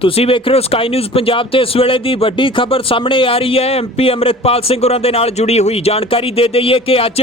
ਤੁਸੀਂ ਵੇਖ ਰਹੇ ਹੋ ਸਕਾਈ ਨਿਊਜ਼ ਪੰਜਾਬ ਤੇ ਇਸ ਵੇਲੇ ਦੀ ਵੱਡੀ ਖਬਰ ਸਾਹਮਣੇ ਆ ਰਹੀ ਹੈ। ਐਮਪੀ ਅਮਰਿਤਪਾਲ ਸਿੰਘ ਹੋਰਾਂ ਦੇ ਨਾਲ ਜੁੜੀ ਹੋਈ ਜਾਣਕਾਰੀ ਦੇ ਦਈਏ ਕਿ ਅੱਜ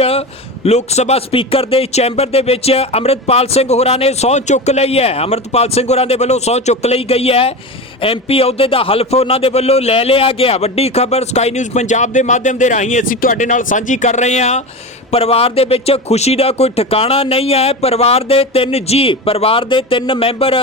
ਲੋਕ ਸਭਾ ਸਪੀਕਰ ਦੇ ਚੈਂਬਰ ਦੇ ਵਿੱਚ ਅਮਰਿਤਪਾਲ ਸਿੰਘ ਹੋਰਾਂ ਨੇ ਸਹੁੰ ਚੁੱਕ ਲਈ ਹੈ। ਅਮਰਿਤਪਾਲ ਸਿੰਘ ਹੋਰਾਂ ਦੇ ਵੱਲੋਂ ਸਹੁੰ ਚੁੱਕ ਲਈ ਗਈ ਹੈ। ਐਮਪੀ ਅਹੁਦੇ ਦਾ ਹਲਫ ਉਹਨਾਂ ਦੇ ਵੱਲੋਂ ਲੈ ਲਿਆ ਗਿਆ। ਵੱਡੀ ਖਬਰ ਸਕਾਈ ਨਿਊਜ਼ ਪੰਜਾਬ ਦੇ ਮਾਧਿਅਮ ਦੇ ਰਾਹੀਂ ਅਸੀਂ ਤੁਹਾਡੇ ਨਾਲ ਸਾਂਝੀ ਕਰ ਰਹੇ ਹਾਂ। ਪਰਿਵਾਰ ਦੇ ਵਿੱਚ ਖੁਸ਼ੀ ਦਾ ਕੋਈ ਠਿਕਾਣਾ ਨਹੀਂ ਹੈ। ਪਰਿਵਾਰ ਦੇ ਤਿੰਨ ਜੀ, ਪਰਿਵਾਰ ਦੇ ਤਿੰਨ ਮੈਂਬਰ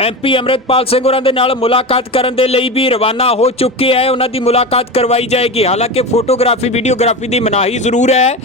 ਐਮਪੀ ਅਮਰਿਤਪਾਲ ਸਿੰਘ ਹੋਰਾਂ ਦੇ ਨਾਲ ਮੁਲਾਕਾਤ ਕਰਨ ਦੇ ਲਈ ਵੀ ਰਵਾਨਾ ਹੋ ਚੁੱਕੇ ਹੈ। ਉਹਨਾਂ ਦੀ ਮੁਲਾਕਾਤ ਕਰਵਾਈ ਜਾਏਗੀ। ਹਾਲਾਂਕਿ ਫੋਟੋਗ੍ਰਾਫੀ, ਵੀਡੀਓਗ੍ਰਾਫੀ ਦੀ ਮਨਾਹੀ ਜ਼ਰੂਰ ਹੈ,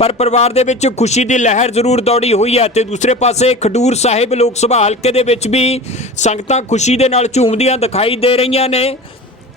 ਪਰ ਪਰਿਵਾਰ ਦੇ ਵਿੱਚ ਖੁਸ਼ੀ ਦੀ ਲਹਿਰ ਜ਼ਰੂਰ ਦੌੜੀ ਹੋਈ ਹੈ ਤੇ ਦੂਸਰੇ ਪਾਸੇ ਖਡੂਰ ਸਾਹਿਬ ਲੋਕ ਸਭਾ ਹਲਕੇ ਦੇ ਵਿੱਚ ਵੀ ਸੰਗਤਾਂ ਖੁਸ਼ੀ ਦੇ ਨਾਲ ਝੂਮਦੀਆਂ ਦਿਖਾਈ ਦੇ ਰਹੀਆਂ ਨੇ।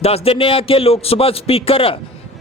ਦੱਸ ਦਿੰਨੇ ਆ ਕਿ ਲੋਕ ਸਭਾ ਸਪੀਕਰ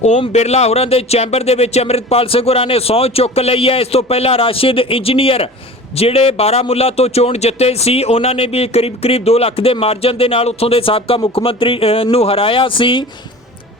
ਓਮ ਬਿਰਲਾ ਹੋਰਾਂ ਦੇ ਚੈਂਬਰ ਦੇ ਵਿੱਚ ਅਮਰਿਤਪਾਲ ਸਿੰਘ ਹੋਰਾਂ ਨੇ ਸਹੁੰ ਚੁੱਕ ਲਈ ਹੈ। ਇਸ ਤੋਂ ਪਹਿਲਾਂ ਰਾਸ਼ਿਦ ਇੰਜੀਨੀਅਰ ਜਿਹੜੇ ਬਾਰਾਮੁੱਲਾ ਤੋਂ ਚੋਣ ਜਿੱਤੇ ਸੀ, ਉਹਨਾਂ ਨੇ ਵੀ ਕਰੀਬ-ਕਰੀਬ 2 ਲੱਖ ਦੇ ਮਾਰਜਨ ਦੇ ਨਾਲ ਉੱਥੋਂ ਦੇ ਸਾਬਕਾ ਮੁੱਖ ਮੰਤਰੀ ਨੂੰ ਹਰਾਇਆ ਸੀ।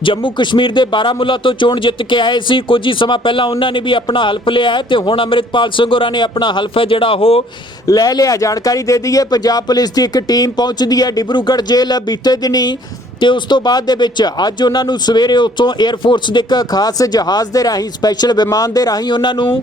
ਜੰਮੂ ਕਸ਼ਮੀਰ ਦੇ ਬਾਰਾਮੁੱਲਾ ਤੋਂ ਚੋਣ ਜਿੱਤ ਕੇ ਆਏ ਸੀ। ਕੁਝ ਹੀ ਸਮਾਂ ਪਹਿਲਾਂ ਉਹਨਾਂ ਨੇ ਵੀ ਆਪਣਾ ਹਲਫ ਲਿਆ ਹੈ ਤੇ ਹੁਣ ਅਮਰਿਤਪਾਲ ਸਿੰਘ ਹੋਰਾਂ ਨੇ ਆਪਣਾ ਹਲਫ ਹੈ ਜਿਹੜਾ ਉਹ ਲੈ ਲਿਆ। ਜਾਣਕਾਰੀ ਦੇ ਦਈਏ, ਪੰਜਾਬ ਪੁਲਿਸ ਦੀ ਇੱਕ ਟੀਮ ਪਹੁੰਚਦੀ ਹੈ ਡਿਬਰੂਗੜ੍ਹ ਜੇਲ੍ਹ ਬੀਤੇ ਦਿਨੀ ਤੇ ਉਸ ਤੋਂ ਬਾਅਦ ਦੇ ਵਿੱਚ ਅੱਜ ਉਹਨਾਂ ਨੂੰ ਸਵੇਰੇ ਉੱਥੋਂ 에ਅਰ ਫੋਰਸ ਦੇ ਇੱਕ ਖਾਸ ਜਹਾਜ਼ ਦੇ ਰਾਹੀਂ ਸਪੈਸ਼ਲ ਵਿਮਾਨ ਦੇ ਰਾਹੀਂ ਉਹਨਾਂ ਨੂੰ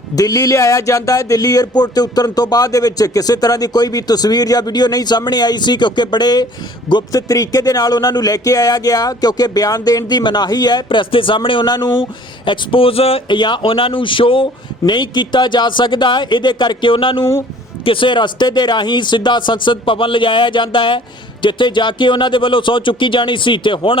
ਦਿੱਲੀ ਲਿਆਇਆ ਜਾਂਦਾ ਹੈ। ਦਿੱਲੀ 에ਅਰਪੋਰਟ ਤੇ ਉਤਰਨ ਤੋਂ ਬਾਅਦ ਦੇ ਵਿੱਚ ਕਿਸੇ ਤਰ੍ਹਾਂ ਦੀ ਕੋਈ ਵੀ ਤਸਵੀਰ ਜਾਂ ਵੀਡੀਓ ਨਹੀਂ ਸਾਹਮਣੇ ਆਈ ਸੀ, ਕਿਉਂਕਿ ਬੜੇ ਗੁਪਤ ਤਰੀਕੇ ਦੇ ਨਾਲ ਉਹਨਾਂ ਨੂੰ ਲੈ ਕੇ ਆਇਆ ਗਿਆ, ਕਿਉਂਕਿ ਬਿਆਨ ਦੇਣ ਦੀ ਮਨਾਹੀ ਹੈ। ਪ੍ਰੈਸ ਦੇ ਸਾਹਮਣੇ ਉਹਨਾਂ ਨੂੰ ਐਕਸਪੋਜ਼ ਜਾਂ ਉਹਨਾਂ ਨੂੰ ਸ਼ੋ ਨਹੀਂ ਕੀਤਾ ਜਾ ਸਕਦਾ। ਇਹਦੇ ਕਰਕੇ ਉਹਨਾਂ ਨੂੰ ਕਿਸੇ ਰਸਤੇ ਦੇ ਰਾਹੀਂ ਸਿੱਧਾ ਸੰਸਦ ਭਵਨ ਲਿਜਾਇਆ ਜਾਂਦਾ ਹੈ, ਜਿੱਥੇ ਜਾ ਕੇ ਉਹਨਾਂ ਦੇ ਵੱਲੋਂ ਸੌ ਚੁੱਕੀ ਜਾਣੀ ਸੀ। ਤੇ ਹੁਣ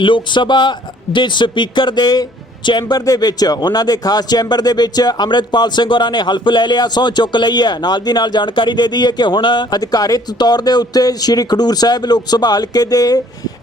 ਲੋਕ ਸਭਾ ਦੇ ਸਪੀਕਰ ਦੇ ਚੈਂਬਰ ਦੇ ਵਿੱਚ, ਉਹਨਾਂ ਦੇ ਖਾਸ ਚੈਂਬਰ ਦੇ ਵਿੱਚ ਅਮਰਿਤਪਾਲ ਸਿੰਘ ਹੋਰਾਂ ਨੇ ਹਲਫ ਲੈ ਲਿਆ, ਸਹੁੰ ਚੁੱਕ ਲਈ ਹੈ। ਨਾਲ ਦੀ ਨਾਲ ਜਾਣਕਾਰੀ ਦੇ ਦਈਏ ਕਿ ਹੁਣ ਅਧਿਕਾਰਿਤ ਤੌਰ ਦੇ ਉੱਤੇ ਸ਼੍ਰੀ ਖਡੂਰ ਸਾਹਿਬ ਲੋਕ ਸਭਾ ਹਲਕੇ ਦੇ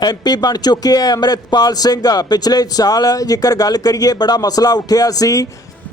ਐਮਪੀ ਬਣ ਚੁੱਕੇ ਹੈ ਅਮਰਿਤਪਾਲ ਸਿੰਘ। ਪਿਛਲੇ ਸਾਲ ਜੇਕਰ ਗੱਲ ਕਰੀਏ, ਬੜਾ ਮਸਲਾ ਉੱਠਿਆ ਸੀ।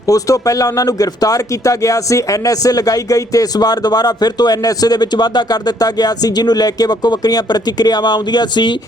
ਉਸ ਤੋਂ ਪਹਿਲਾਂ ਉਹਨਾਂ ਨੂੰ ਗ੍ਰਿਫਤਾਰ ਕੀਤਾ ਗਿਆ ਸੀ। ਐਨਐਸਏ ਲਗਾਈ ਗਈ ਤੇ ਇਸ ਵਾਰ ਦੁਬਾਰਾ ਫਿਰ ਤੋਂ ਐਨਐਸਏ ਦੇ ਵਿੱਚ ਵਾਧਾ ਕਰ ਦਿੱਤਾ ਗਿਆ ਸੀ, ਜਿਹਨੂੰ ਲੈ ਕੇ ਵੱਖੋ ਵੱਖਰੀਆਂ ਪ੍ਰਤੀਕਿਰਿਆਵਾਂ ਆਉਂਦੀਆਂ ਸੀ।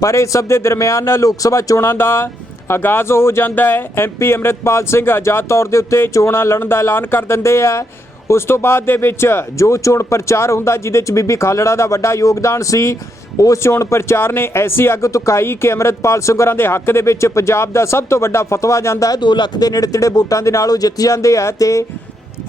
ਪਰ ਇਹ ਸਭ ਦੇ ਦਰਮਿਆਨ ਲੋਕ ਸਭਾ ਚੋਣਾਂ ਦਾ ਆਗਾਜ਼ ਹੋ ਜਾਂਦਾ ਹੈ। ਐਮਪੀ ਅਮਰਿਤਪਾਲ ਸਿੰਘ ਆਜ਼ਾਦ ਤੌਰ ਦੇ ਉੱਤੇ ਚੋਣਾਂ ਲੜਨ ਦਾ ਐਲਾਨ ਕਰ ਦਿੰਦੇ ਆ। ਉਸ ਤੋਂ ਬਾਅਦ ਦੇ ਵਿੱਚ ਜੋ ਚੋਣ ਪ੍ਰਚਾਰ ਹੁੰਦਾ, ਜਿਹਦੇ ਚ ਬੀਬੀ ਖਾਲੜਾ ਦਾ ਵੱਡਾ ਯੋਗਦਾਨ ਸੀ, ਉਸ ਚੋਣ ਪ੍ਰਚਾਰ ਨੇ ਐਸੀ ਅੱਗ ਤੁਕਾਈ ਕਿ ਅਮਰਿਤਪਾਲ ਸਿੰਘ ਹੋਰਾਂ ਦੇ ਹੱਕ ਦੇ ਵਿੱਚ ਪੰਜਾਬ ਦਾ ਸਭ ਤੋਂ ਵੱਡਾ ਫਤਵਾ ਜਾਂਦਾ ਹੈ। 2 ਲੱਖ ਦੇ ਨੇੜੇ ਤੇੜੇ ਵੋਟਾਂ ਦੇ ਨਾਲ ਉਹ ਜਿੱਤ ਜਾਂਦੇ ਆ ਤੇ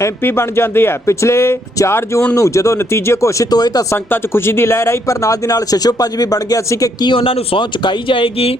ਐਮਪੀ ਬਣ ਜਾਂਦੇ ਆ। ਪਿਛਲੇ 4 ਜੂਨ ਨੂੰ ਜਦੋਂ ਨਤੀਜੇ ਘੋਸ਼ਿਤ ਹੋਏ ਤਾਂ ਸੰਗਤਾਂ 'ਚ ਖੁਸ਼ੀ ਦੀ ਲਹਿਰ ਆਈ, ਪਰ ਨਾਲ ਦੀ ਨਾਲ ਸ਼ਸ਼ੋਪੰਜ ਵੀ ਬਣ ਗਿਆ ਸੀ ਕਿ ਕੀ ਉਹਨਾਂ ਨੂੰ ਸਹੁੰ ਚੁਕਾਈ ਜਾਏਗੀ।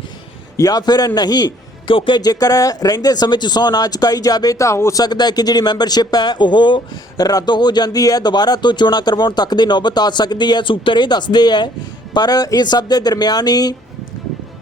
ਜਾਂ ਫਿਰ ਨਹੀਂ, ਕਿਉਂਕਿ ਜੇਕਰ ਰਹਿੰਦੇ ਸਮੇਂ 'ਚ ਸਹੁੰ ਨਾ ਚੁਕਾਈ ਜਾਵੇ, ਤਾਂ ਹੋ ਸਕਦਾ ਹੈ ਕਿ ਜਿਹੜੀ ਮੈਂਬਰਸ਼ਿਪ ਹੈ, ਉਹ ਰੱਦ ਹੋ ਜਾਂਦੀ ਹੈ, ਦੁਬਾਰਾ ਤੋਂ ਚੋਣਾਂ ਕਰਵਾਉਣ ਤੱਕ ਦੀ ਨੌਬਤ ਆ ਸਕਦੀ ਹੈ, ਸੂਤਰ ਇਹ ਦੱਸਦੇ ਹੈ। ਪਰ ਇਹ ਸਭ ਦੇ ਦਰਮਿਆਨ ਹੀ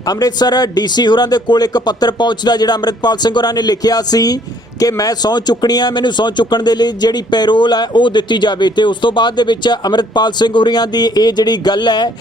ਅੰਮ੍ਰਿਤਸਰ ਡੀਸੀ ਹੋਰਾਂ ਦੇ ਕੋਲ ਇੱਕ ਪੱਤਰ ਪਹੁੰਚਦਾ, ਜਿਹੜਾ ਅੰਮ੍ਰਿਤਪਾਲ ਸਿੰਘ ਹੋਰਾਂ ਨੇ ਲਿਖਿਆ ਸੀ ਕਿ ਮੈਂ ਸਹੁੰ ਚੁੱਕਣੀ ਆ ਮੈਨੂੰ ਸਹੁੰ ਚੁੱਕਣ ਦੇ ਲਈ ਜਿਹੜੀ ਪੈਰੋਲ ਹੈ, ਉਹ ਦਿੱਤੀ ਜਾਵੇ। ਤੇ ਉਸ ਤੋਂ ਬਾਅਦ ਦੇ ਵਿੱਚ ਅੰਮ੍ਰਿਤਪਾਲ ਸਿੰਘ ਹੋਰੀਆਂ ਦੀ ਇਹ ਜਿਹੜੀ ਗੱਲ ਹੈ,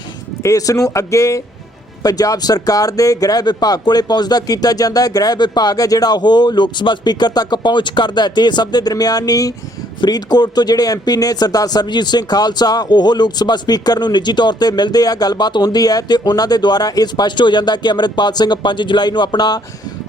ਇਸ ਨੂੰ ਅੱਗੇ ਪੰਜਾਬ ਸਰਕਾਰ ਦੇ ਗ੍ਰਹਿ ਵਿਭਾਗ ਕੋਲੇ ਪਹੁੰਚਦਾ ਕੀਤਾ ਜਾਂਦਾ ਹੈ। ਗ੍ਰਹਿ ਵਿਭਾਗ ਹੈ ਜਿਹੜਾ ਉਹ ਲੋਕ ਸਭਾ ਸਪੀਕਰ ਤੱਕ ਪਹੁੰਚ ਕਰਦਾ ਹੈ ਤੇ ਇਹ ਸਭ ਦੇ ਦਰਮਿਆਨ ਹੀ ਫਰੀਦਕੋਟ ਤੋਂ ਜਿਹੜੇ ਐਮਪੀ ਨੇ ਸਰਦਾਰ ਸਰਬਜੀਤ ਸਿੰਘ ਖਾਲਸਾ, ਉਹ ਲੋਕ ਸਭਾ ਸਪੀਕਰ ਨੂੰ ਨਿੱਜੀ ਤੌਰ ਤੇ ਮਿਲਦੇ ਆ, ਗੱਲਬਾਤ ਹੁੰਦੀ ਹੈ ਤੇ ਉਹਨਾਂ ਦੇ ਦੁਆਰਾ ਇਹ ਸਪਸ਼ਟ ਹੋ ਜਾਂਦਾ ਕਿ ਅਮਰਿਤਪਾਲ ਸਿੰਘ 5 ਜੁਲਾਈ ਨੂੰ ਆਪਣਾ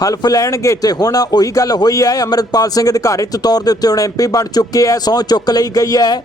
ਹਲਫ ਲੈਣਗੇ ਤੇ ਹੁਣ ਉਹੀ ਗੱਲ ਹੋਈ ਹੈ, ਅਮਰਿਤਪਾਲ ਸਿੰਘ ਅਧਿਕਾਰਿਤ ਤੌਰ ਦੇ ਉੱਤੇ ਹੁਣ ਐਮਪੀ ਬਣ ਚੁੱਕੇ ਹੈ, ਸਹੁੰ ਚੁੱਕ ਲਈ ਗਈ ਹੈ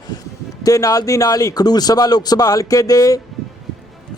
ਤੇ ਨਾਲ ਦੀ ਨਾਲ ਹੀ ਖਡੂਰ ਸਭਾ ਲੋਕ ਸਭਾ ਹਲਕੇ ਦੇ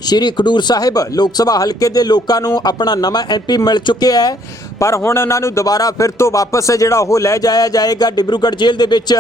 ਸ਼੍ਰੀ ਖਡੂਰ ਸਾਹਿਬ, ਲੋਕ ਸਭਾ ਹਲਕੇ ਦੇ ਲੋਕਾਂ ਨੂੰ ਆਪਣਾ ਨਵਾਂ ਐਮਪੀ ਮਿਲ ਚੁੱਕਿਆ ਹੈ। ਪਰ ਹੁਣ ਉਹਨਾਂ ਨੂੰ ਦੁਬਾਰਾ ਫਿਰ ਤੋਂ ਵਾਪਸ ਜਿਹੜਾ ਉਹ ਲੈ ਜਾਇਆ ਜਾਏਗਾ ਡਿਬਰੂਗੜ੍ਹ ਜੇਲ੍ਹ ਦੇ ਵਿੱਚ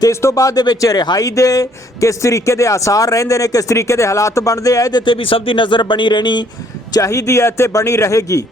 ਤੇ ਇਸ ਤੋਂ ਬਾਅਦ ਦੇ ਵਿੱਚ ਰਿਹਾਈ ਦੇ ਕਿਸ ਤਰੀਕੇ ਦੇ ਆਸਾਰ ਰਹਿੰਦੇ ਨੇ, ਕਿਸ ਤਰੀਕੇ ਦੇ ਹਾਲਾਤ ਬਣਦੇ ਆ, ਇਹਦੇ ਤੇ ਵੀ ਸਭ ਦੀ ਨਜ਼ਰ ਬਣੀ ਰਹਿਣੀ ਚਾਹੀਦੀ ਹੈ ਤੇ ਬਣੀ ਰਹੇਗੀ।